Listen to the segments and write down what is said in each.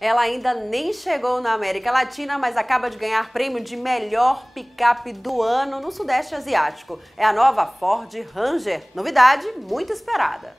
Ela ainda nem chegou na América Latina, mas acaba de ganhar prêmio de melhor picape do ano no Sudeste Asiático. É a nova Ford Ranger. Novidade muito esperada.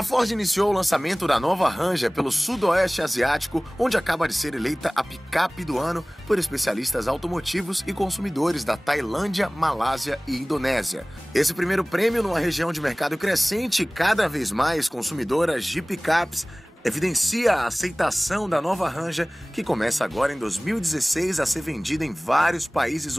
A Ford iniciou o lançamento da nova Ranger pelo Sudoeste Asiático, onde acaba de ser eleita a picape do ano por especialistas automotivos e consumidores da Tailândia, Malásia e Indonésia. Esse primeiro prêmio, numa região de mercado crescente, cada vez mais consumidoras de picapes, evidencia a aceitação da nova Ranger, que começa agora em 2016 a ser vendida em vários países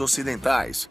ocidentais.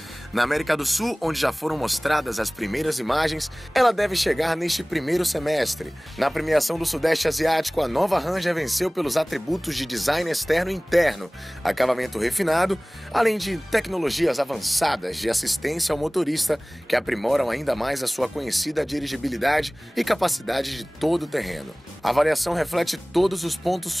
Na América do Sul, onde já foram mostradas as primeiras imagens, ela deve chegar neste primeiro semestre. Na premiação do Sudeste Asiático, a nova Ranger venceu pelos atributos de design externo e interno, acabamento refinado, além de tecnologias avançadas de assistência ao motorista que aprimoram ainda mais a sua conhecida dirigibilidade e capacidade de todo o terreno. A avaliação reflete todos os pontos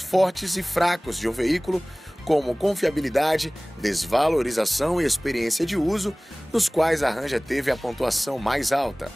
fortes e fracos de um veículo como confiabilidade, desvalorização e experiência de uso, nos quais a Ranger teve a pontuação mais alta.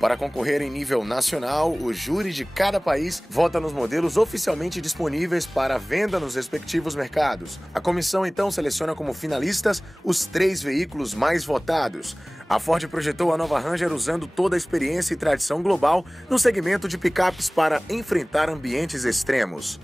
Para concorrer em nível nacional, o júri de cada país vota nos modelos oficialmente disponíveis para venda nos respectivos mercados. A comissão então seleciona como finalistas os três veículos mais votados. A Ford projetou a nova Ranger usando toda a experiência e tradição global no segmento de picapes para enfrentar ambientes extremos.